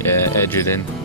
Uh, yeah, edge it in.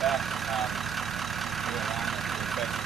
Back, um, to the line and go back to.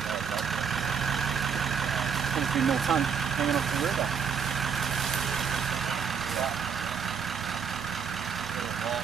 There's be more ton hanging off the river. Yeah. Little wall.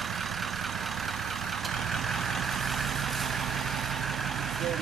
There it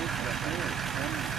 is,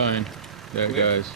fine. There it goes.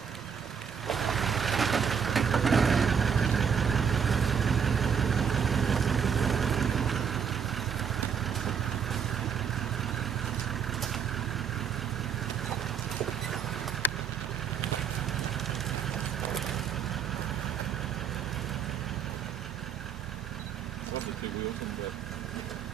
Obviously we opened it.